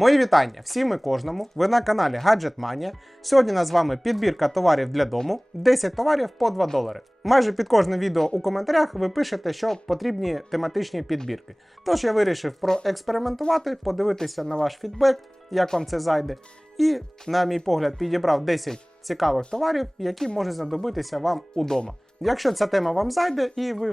Мої вітання всім і кожному. Ви на каналі Gadget Mania. Сьогодні нас з вами підбірка товарів для дому. 10 товарів по 2 долари. Майже під кожним відео у коментарях ви пишете, що потрібні тематичні підбірки. Тож я вирішив проекспериментувати, подивитися на ваш фідбек, як вам це зайде. І, на мій погляд, підібрав 10 цікавих товарів, які можуть знадобитися вам удома. Якщо ця тема вам зайде і ви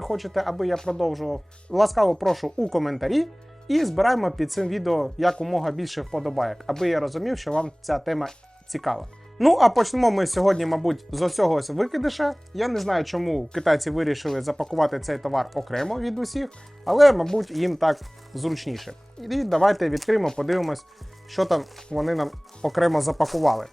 хочете, аби я продовжував, ласкаво прошу у коментарі. І збираємо під цим відео якомога більше вподобайок, аби я розумів, що вам ця тема цікава. Ну а почнемо ми сьогодні, мабуть, з ось викидиша. Я не знаю, чому китайці вирішили запакувати цей товар окремо від усіх, але, мабуть, їм так зручніше. І давайте відкриємо, подивимось, що там вони нам окремо запакували.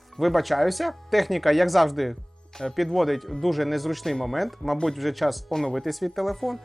Вибачаюся, техніка, як завжди, е, підводить дуже незручний момент. Мабуть, вже час оновити свій телефон.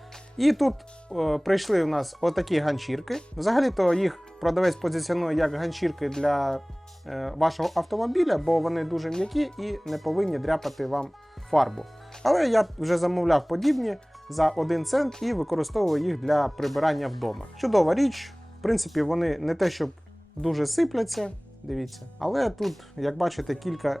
І тут е, прийшли у нас отакі ганчірки. Взагалі-то їх продавець позиціонує як ганчірки для е, вашого автомобіля, бо вони дуже м'які і не повинні дряпати вам фарбу. Але я вже замовляв подібні за 1 цент і використовую їх для прибирання вдома. Чудова річ, в принципі, вони не те, щоб дуже сипляться, дивіться, але тут, як бачите, кілька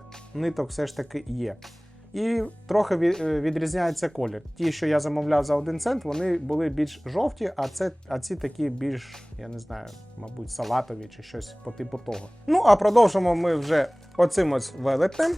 ниток все ж таки є. І трохи е, відрізняється колір. Ті, що я замовляв за 1 цент, вони були більш жовті, а це а ці такі більш, я не знаю, мабуть, салатові чи щось по типу того. Ну а продовжимо ми вже оцим ось велетнем.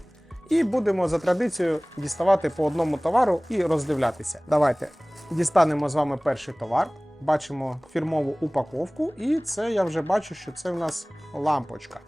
І будемо за традицією діставати по одному товару і роздивлятися. Давайте дістанемо з вами перший товар. Бачимо фірмову упаковку, і це я вже бачу, що це в нас лампочка.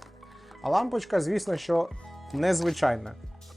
А лампочка, звісно, що незвичайна.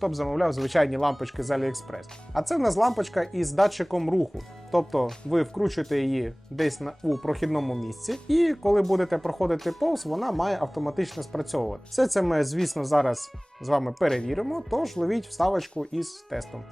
Б замовляв звичайні лампочки з AliExpress. А це в нас лампочка із датчиком руху. Тобто ви вкручуєте її десь у прохідному місці, і коли будете проходити повз, вона має автоматично спрацьовувати. Все це ми, звісно, зараз з вами перевіримо, тож ловіть вставочку із тестом.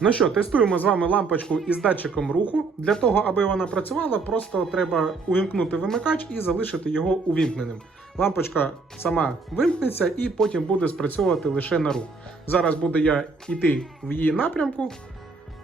Ну що, тестуємо з вами лампочку із датчиком руху. Для того, аби вона працювала, просто треба увімкнути вимикач і залишити його увімкненим. Лампочка сама вимкнеться і потім буде спрацьовувати лише на рух. Зараз буду я йти в її напрямку.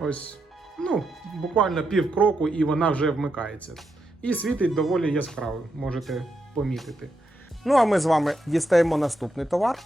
Ось, ну, буквально пів кроку, і вона вже вмикається. І світить доволі яскраво, можете помітити. Ну, а ми з вами дістаємо наступний товар.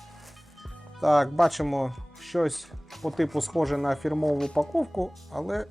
Так, бачимо щось по типу схоже на фірмову упаковку, але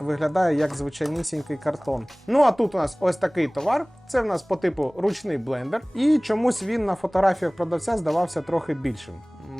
виглядає як звичайнісінький картон. Ну а тут у нас ось такий товар. Це в нас по типу ручний блендер. І чомусь він на фотографіях продавця здавався трохи більшим.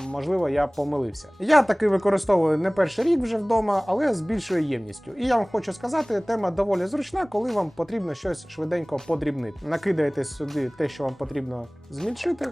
Можливо, я помилився. Я таки використовую не перший рік вже вдома, але з більшою ємністю. І я вам хочу сказати, тема доволі зручна, коли вам потрібно щось швиденько подрібнити. Накидаєте сюди те, що вам потрібно змільшити,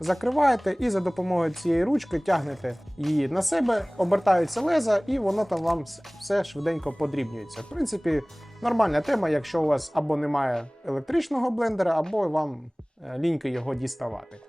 закриваєте і за допомогою цієї ручки тягнете її на себе, обертаються леза, і воно там вам все швиденько подрібнюється. В принципі, нормальна тема, якщо у вас або немає електричного блендера, або вам е, ліньки його діставати.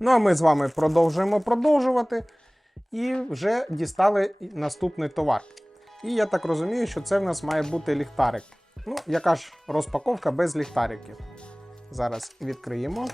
Ну а ми з вами продовжуємо продовжувати. І вже дістали наступний товар. І я так розумію, що це в нас має бути ліхтарик. Ну, яка ж розпаковка без ліхтариків. Зараз відкриємо.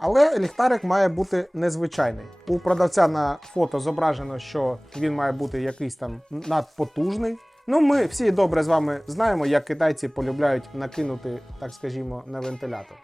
Але ліхтарик має бути незвичайний. У продавця на фото зображено, що він має бути якийсь там надпотужний. Ну, ми всі добре з вами знаємо, як китайці полюбляють накинути, так скажімо, на вентилятор.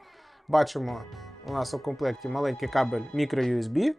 Бачимо, у нас у комплекті маленький кабель microUSB,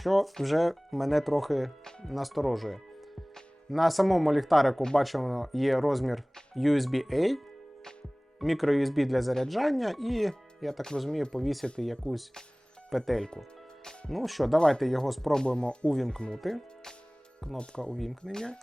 що вже мене трохи насторожує. На самому ліхтарику бачимо, є розмір USB-A, microUSB для заряджання і, я так розумію, повісити якусь петельку. Ну що, давайте його спробуємо увімкнути. Кнопка увімкнення.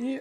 І,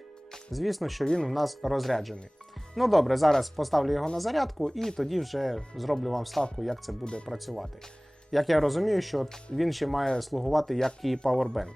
звісно, що він у нас розряджений. Ну добре, зараз поставлю його на зарядку і тоді вже зроблю вам ставку, як це буде працювати. Як я розумію, що він ще має слугувати як і Powerbank.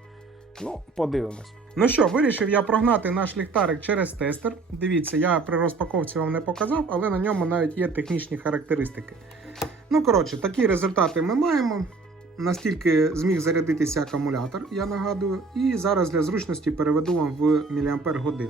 Ну, подивимось. Ну що, вирішив я прогнати наш ліхтарик через тестер. Дивіться, я при розпаковці вам не показав, але на ньому навіть є технічні характеристики. Ну, коротше, такі результати ми маємо. Настільки зміг зарядитися акумулятор, я нагадую, і зараз для зручності переведу вам в міліампер годин.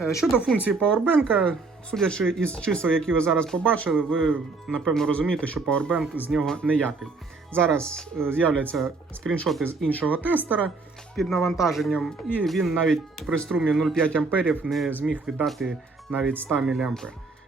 Е, Щодо функції Powerbank, судячи із чисел, які ви зараз побачили, ви напевно розумієте, що Powerbank з нього ніякий. Зараз е, з'являться скріншоти з іншого тестера під навантаженням, і він навіть при струмі 0,5 амперів не зміг віддати навіть 100 мА.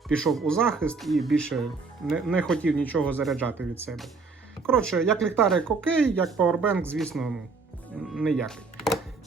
Пішов у захист і більше не, не хотів нічого заряджати від себе. Коротше, як ліхтарик окей, як павербенк, звісно, ну, ніякий.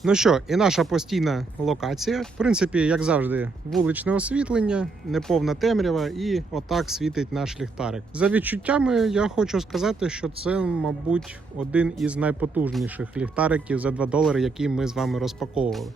Ну що, і наша постійна локація. В принципі, як завжди, вуличне освітлення, неповна темрява, і отак світить наш ліхтарик. За відчуттями, я хочу сказати, що це, мабуть, один із найпотужніших ліхтариків за 2 долари, які ми з вами розпаковували.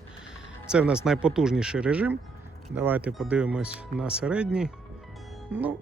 Це в нас найпотужніший режим. Давайте подивимось на середній. Ну,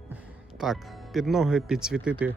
так, під ноги підсвітити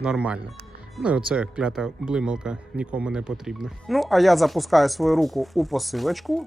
нормально. Ну, і оце клята блималка нікому не потрібна. Ну, а я запускаю свою руку у посилочку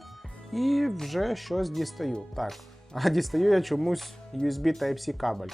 і вже щось дістаю. Так, а дістаю я чомусь USB Type-C кабель.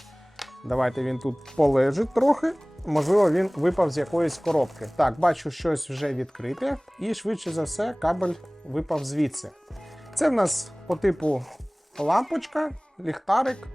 Давайте він тут полежить трохи. Можливо, він випав з якоїсь коробки. Так, бачу, щось вже відкрите, і швидше за все, кабель випав звідси. Це в нас по типу лампочка, ліхтарик,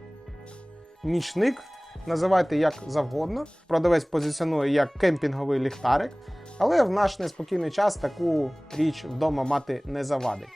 нічник. Називайте як завгодно. Продавець позиціонує як кемпінговий ліхтарик, але в наш неспокійний час таку річ вдома мати не завадить.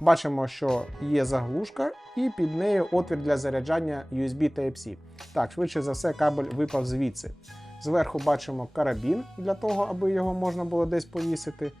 Бачимо, що є заглушка, і під нею отвір для заряджання USB Type-C. Так, швидше за все, кабель випав звідси. Зверху бачимо карабін для того, аби його можна було десь повісити.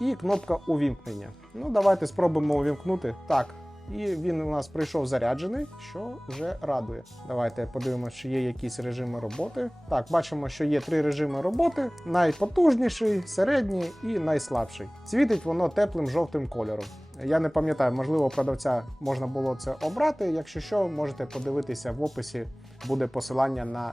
І кнопка увімкнення. Ну, давайте спробуємо увімкнути. Так, і він у нас прийшов заряджений, що вже радує. Давайте подивимося, чи є якісь режими роботи. Так, бачимо, що є три режими роботи: найпотужніший, середній і найслабший. Світить воно теплим жовтим кольором. Я не пам'ятаю, можливо, продавця можна було це обрати. Якщо що, можете подивитися в описі, буде посилання на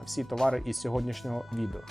всі товари із сьогоднішнього відео.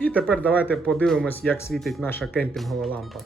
І тепер давайте подивимось, як світить наша кемпінгова лампа.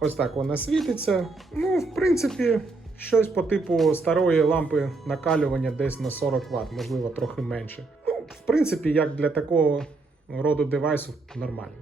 Ось так вона світиться. Ну, в принципі, щось по типу старої лампи накалювання десь на 40 Вт, можливо, трохи менше. Ну, в принципі, як для такого роду девайсу нормально.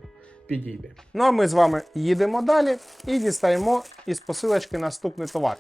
Підійде. Ну а ми з вами їдемо далі і дістаємо із посилочки наступний товар.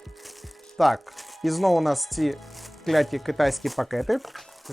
Так, і знову у нас ці кляті китайські пакети.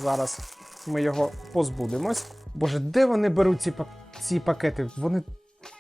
Зараз ми його позбудемось. Боже, де вони беруть ці, ці пакети? Вони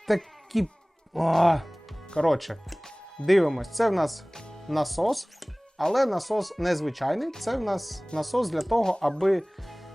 такі. А! Коротше, дивимось, це в нас насос, але насос незвичайний. Це в нас насос для того, аби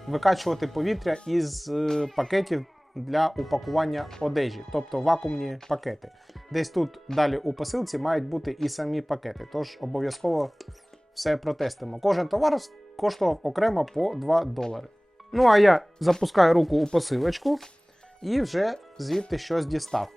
викачувати повітря із е, пакетів для упакування одежі, тобто вакуумні пакети. Десь тут далі у посилці мають бути і самі пакети, тож обов'язково все протестимо. Кожен товар коштував окремо по 2 долари. Ну а я запускаю руку у посилочку і вже звідти щось дістав.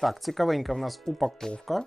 Так, цікавенька в нас упаковка.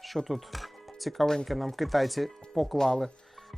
Що тут цікавеньке нам китайці поклали?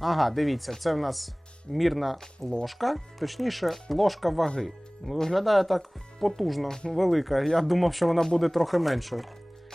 Ага, дивіться, це в нас мірна ложка, точніше, ложка ваги. Ну, Виглядає так потужно, велика. Я думав, що вона буде трохи меншою.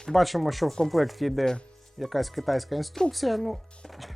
Бачимо, що в комплекті йде якась китайська інструкція. Ну,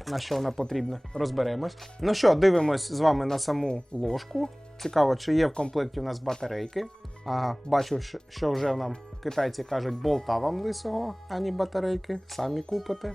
на що вона потрібна, розберемось. Ну що, дивимось з вами на саму ложку. Цікаво, чи є в комплекті у нас батарейки. Ага, бачу, що вже нам китайці кажуть, болта вам лисого, ані батарейки. Самі купите.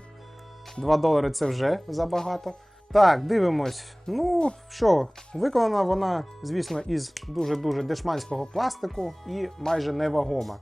2 долари це вже забагато. Так, дивимось. Ну що, виконана вона, звісно, із дуже-дуже дешманського пластику і майже невагома.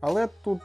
Але тут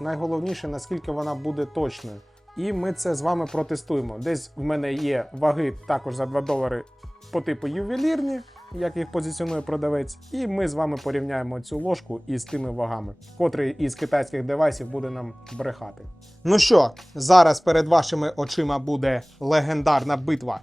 найголовніше, наскільки вона буде точною. І ми це з вами протестуємо. Десь в мене є ваги також за 2 долари по типу ювелірні, як їх позиціонує продавець. І ми з вами порівняємо цю ложку із тими вагами, котрий із китайських девайсів буде нам брехати. Ну що, зараз перед вашими очима буде легендарна битва.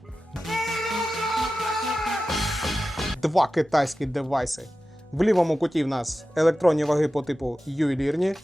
Два китайські девайси. В лівому куті в нас електронні ваги по типу ювелірні,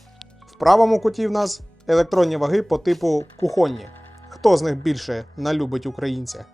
в правому куті в нас електронні ваги по типу кухонні. Хто з них більше налюбить українця?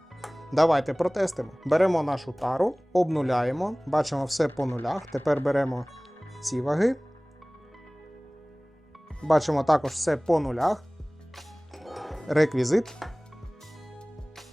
Давайте протестимо. Беремо нашу тару, обнуляємо, бачимо все по нулях. Тепер беремо ці ваги. Бачимо також все по нулях. Реквізит.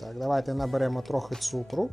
Так, давайте наберемо трохи цукру.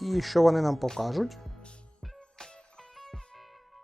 І що вони нам покажуть?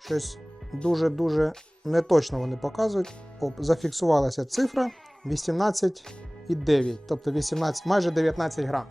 Щось дуже-дуже неточно вони показують. Оп, зафіксувалася цифра 18,9, тобто 18, майже 19 грам.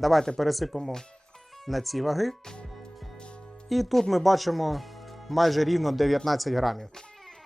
Давайте пересипемо на ці ваги. І тут ми бачимо майже рівно 19 грамів.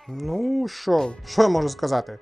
Ну що, що я можу сказати?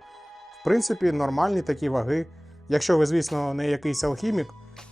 В принципі, нормальні такі ваги Якщо ви, звісно, не якийсь алхімік,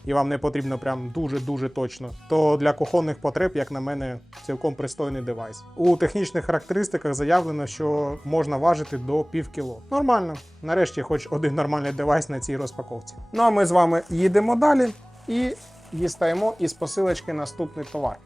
і вам не потрібно прям дуже-дуже точно, то для кухонних потреб, як на мене, цілком пристойний девайс. У технічних характеристиках заявлено, що можна важити до пів кіло. Нормально. Нарешті, хоч один нормальний девайс на цій розпаковці. Ну а ми з вами їдемо далі і дістаємо із посилочки наступний товар.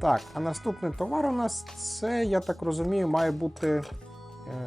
Так, а наступний товар у нас це, я так розумію, має бути. е,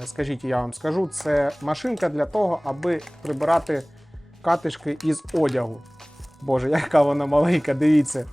Скажіть, я вам скажу, це машинка для того, аби прибирати катишки із одягу. Боже, яка вона маленька, дивіться.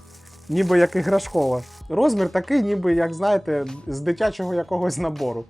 Ніби як іграшкова. Розмір такий, ніби, як знаєте, з дитячого якогось набору.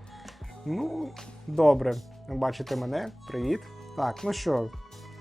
Ну, добре. Бачите мене. Привіт. Так, ну що,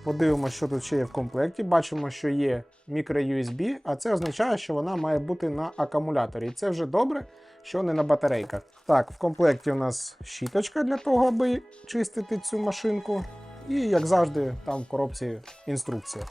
подивимося, що тут ще є в комплекті. Бачимо, що є мікро-USB, а це означає, що вона має бути на акумуляторі. І це вже добре, що не на батарейках. Так, в комплекті у нас щіточка для того, аби чистити цю машинку. І, як завжди, там в коробці інструкція.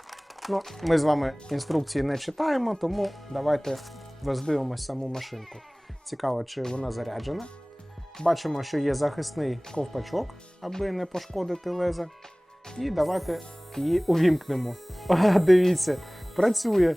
Ну, ми з вами інструкції не читаємо, тому давайте роздивимось саму машинку. Цікаво, чи вона заряджена. Бачимо, що є захисний ковпачок, аби не пошкодити леза. І давайте її увімкнемо. Дивіться, працює.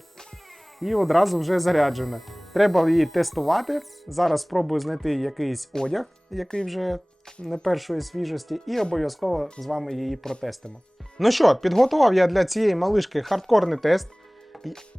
І одразу вже заряджена. Треба її тестувати. Зараз спробую знайти якийсь одяг, який вже не першої свіжості, і обов'язково з вами її протестимо. Ну що, підготував я для цієї малишки хардкорний тест.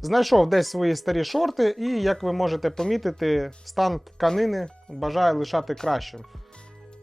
Знайшов десь свої старі шорти, і як ви можете помітити, стан тканини бажаю лишати кращим.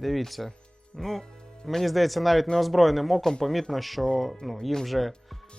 Дивіться. Ну, мені здається, навіть неозброєним оком помітно, що ну, їм вже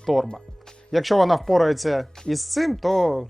торба. Якщо вона впорається із цим, то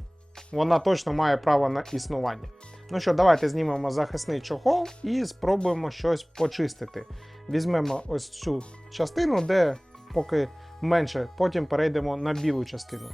вона точно має право на існування. Ну що, давайте знімемо захисний чохол і спробуємо щось почистити. Візьмемо ось цю частину, де поки менше, потім перейдемо на білу частину.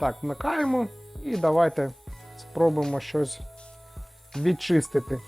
Так, вмикаємо і давайте спробуємо щось відчистити.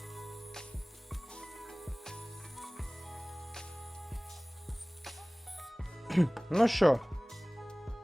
Ну що,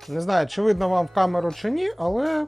не знаю, чи видно вам в камеру чи ні, але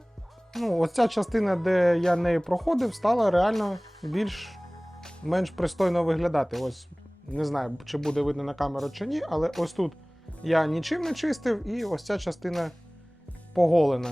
ну, ось ця частина, де я нею проходив, стала реально більш-менш пристойно виглядати. Ось не знаю, чи буде видно на камеру чи ні, але ось тут я нічим не чистив, і ось ця частина поголена,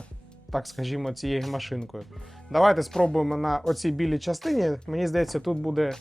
так скажімо, цією машинкою. Давайте спробуємо на оцій білій частині. Мені здається, тут буде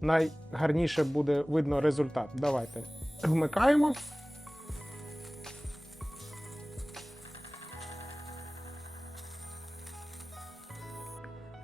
найгарніше буде видно результат. Давайте вмикаємо.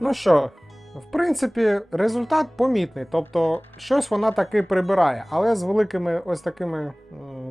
Ну що, в принципі, результат помітний. Тобто, щось вона таки прибирає, але з великими ось такими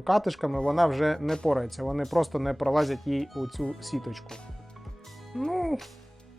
катишками вона вже не порається. Вони просто не пролазять їй у цю сіточку. Ну,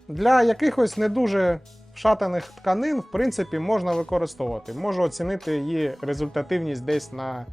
для якихось не дуже вшатаних тканин, в принципі, можна використовувати. Можу оцінити її результативність десь на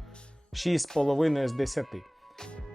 6,5 з 10.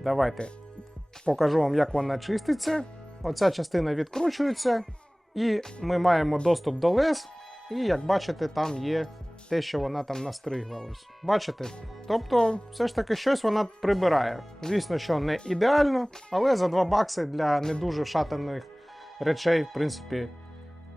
Давайте покажу вам, як вона чиститься. Оця частина відкручується. І ми маємо доступ до лез, і як бачите, там є те, що вона там настригла. Ось. Бачите? Тобто, все ж таки щось вона прибирає. Звісно, що не ідеально, але за 2 бакси для не дуже шатаних речей, в принципі,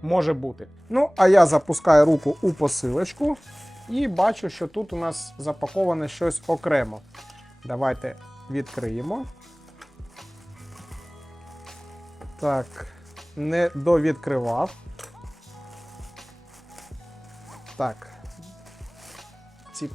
може бути. Ну, а я запускаю руку у посилочку і бачу, що тут у нас запаковане щось окремо. Давайте відкриємо. Так не довідкривав. Так. Ці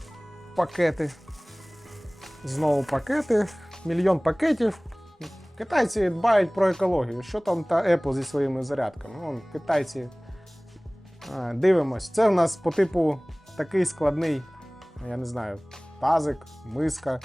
пакети. Знову пакети. Мільйон пакетів. Китайці дбають про екологію. Що там та Apple зі своїми зарядками? Вон, китайці. А, дивимось. Це в нас по типу такий складний, я не знаю, тазик, миска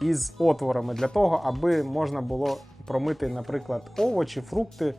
із отворами для того, аби можна було промити, наприклад, овочі, фрукти.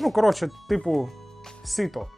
Ну, коротше, типу, сито.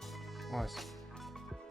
Ось.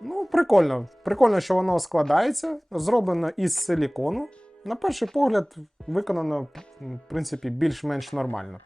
Ну, прикольно. Прикольно, що воно складається, зроблено із силікону. На перший погляд, виконано, в принципі, більш-менш нормально.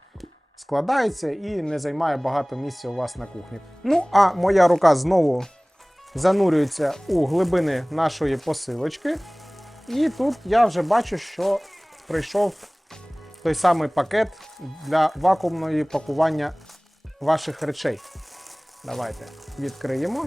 Складається і не займає багато місця у вас на кухні. Ну, а моя рука знову занурюється у глибини нашої посилочки. І тут я вже бачу, що прийшов той самий пакет для вакуумної пакування ваших речей. Давайте відкриємо.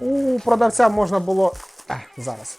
У продавця можна було. А, зараз.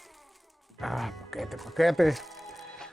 А, пакети, пакети.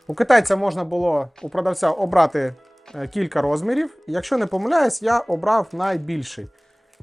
У китайця можна було у продавця обрати е, кілька розмірів. Якщо не помиляюсь, я обрав найбільший.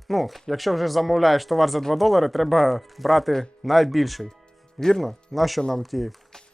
Ну, якщо вже замовляєш товар за 2 долари, треба брати найбільший. Вірно? Нащо нам ті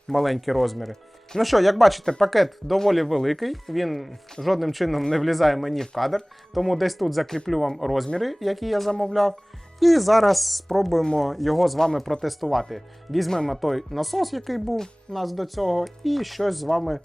маленькі розміри? Ну що, як бачите, пакет доволі великий, він жодним чином не влізає мені в кадр, тому десь тут закріплю вам розміри, які я замовляв. І зараз спробуємо його з вами протестувати. Візьмемо той насос, який був у нас до цього, і щось з вами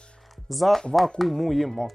завакуумуємо.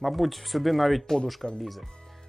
Мабуть, сюди навіть подушка влізе.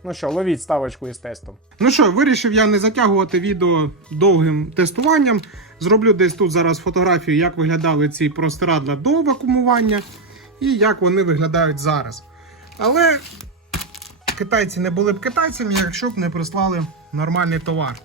Ну що, ловіть ставочку із тестом. Ну що, вирішив я не затягувати відео довгим тестуванням. Зроблю десь тут зараз фотографію, як виглядали ці простирадла до вакуумування і як вони виглядають зараз. Але китайці не були б китайцями, якщо б не прислали нормальний товар.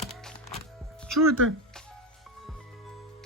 Чуєте?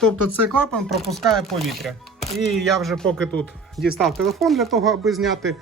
Тобто цей клапан пропускає повітря. І я вже поки тут дістав телефон для того, аби зняти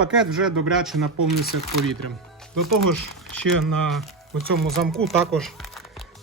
пакет вже добряче наповнився повітрям. До того ж, ще на цьому замку також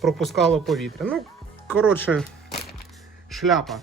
пропускало повітря. Ну, коротше, шляпа.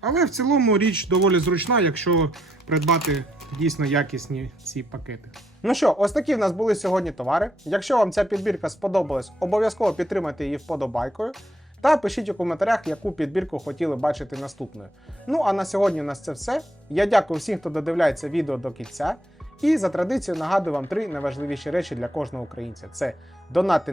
Але в цілому річ доволі зручна, якщо придбати дійсно якісні ці пакети. Ну що, ось такі в нас були сьогодні товари. Якщо вам ця підбірка сподобалась, обов'язково підтримайте її вподобайкою. Та пишіть у коментарях, яку підбірку хотіли бачити наступною. Ну а на сьогодні у нас це все. Я дякую всім, хто додивляється відео до кінця. І за традицією нагадую вам три найважливіші речі для кожного українця: це донати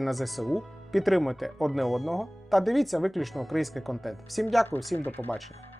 на ЗСУ, підтримуйте одне одного та дивіться виключно український контент. Всім дякую, всім до побачення.